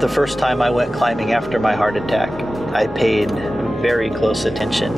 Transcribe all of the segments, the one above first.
The first time I went climbing after my heart attack, I paid very close attention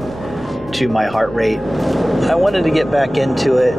to my heart rate. I wanted to get back into it.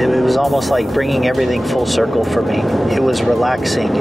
It was almost like bringing everything full circle for me. It was relaxing.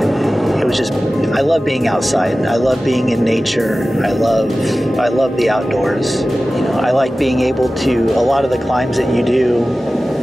It was just I love being outside. I love being in nature. I love I love the outdoors. You know, I like being able to a lot of the climbs that you do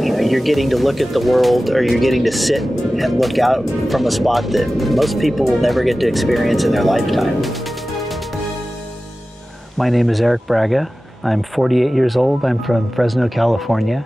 you know, you're getting to look at the world or you're getting to sit and look out from a spot that most people will never get to experience in their lifetime. My name is Eric Braga. I'm 48 years old. I'm from Fresno, California.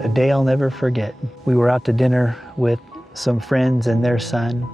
A day I'll never forget. We were out to dinner with some friends and their son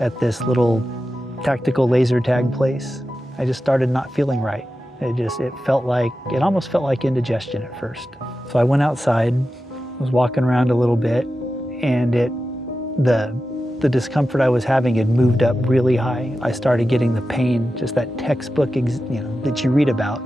at this little tactical laser tag place. I just started not feeling right. It just, it felt like, it almost felt like indigestion at first. So I went outside, was walking around a little bit, and it, the, the discomfort I was having had moved up really high. I started getting the pain, just that textbook, you know, that you read about,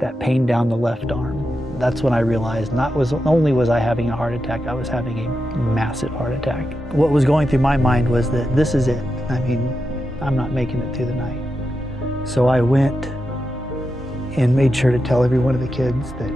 that pain down the left arm. That's when I realized not was only was I having a heart attack, I was having a massive heart attack. What was going through my mind was that this is it. I mean, I'm not making it through the night. So I went and made sure to tell every one of the kids that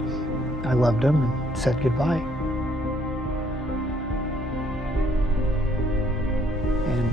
I loved them and said goodbye.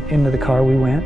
Into the car we went.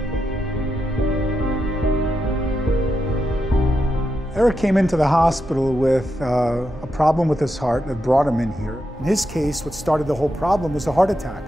Eric came into the hospital with uh, a problem with his heart that brought him in here. In his case, what started the whole problem was a heart attack.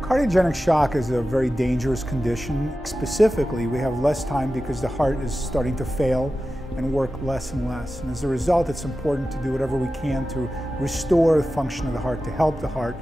Cardiogenic shock is a very dangerous condition. Specifically, we have less time because the heart is starting to fail and work less and less. And as a result, it's important to do whatever we can to restore the function of the heart, to help the heart.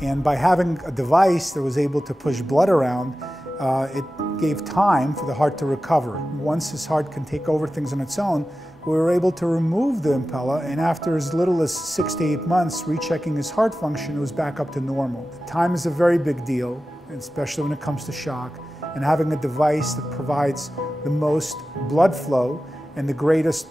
And by having a device that was able to push blood around, uh, it gave time for the heart to recover. Once his heart can take over things on its own, we were able to remove the Impella, and after as little as six to eight months, rechecking his heart function, it was back up to normal. Time is a very big deal, especially when it comes to shock, and having a device that provides the most blood flow and the greatest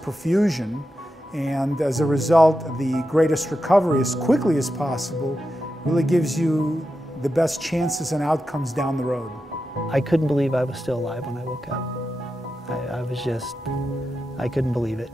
perfusion, and as a result, the greatest recovery as quickly as possible, really gives you the best chances and outcomes down the road. I couldn't believe I was still alive when I woke up. I, I was just, I couldn't believe it.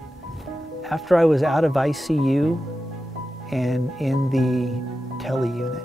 After I was out of ICU and in the tele unit,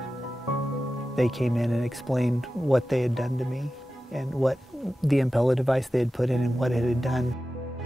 they came in and explained what they had done to me and what the Impella device they had put in and what it had done.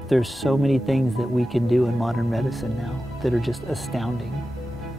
There's so many things that we can do in modern medicine now that are just astounding.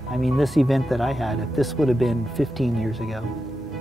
I mean, this event that I had, if this would have been 15 years ago,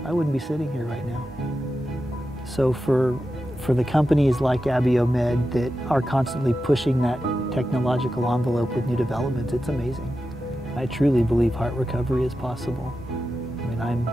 I wouldn't be sitting here right now. So for for the companies like Abiomed that are constantly pushing that technological envelope with new developments, it's amazing. I truly believe heart recovery is possible. I mean, I'm,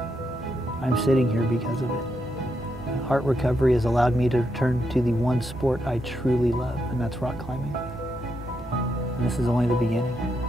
I'm sitting here because of it. Heart recovery has allowed me to return to the one sport I truly love, and that's rock climbing. And this is only the beginning.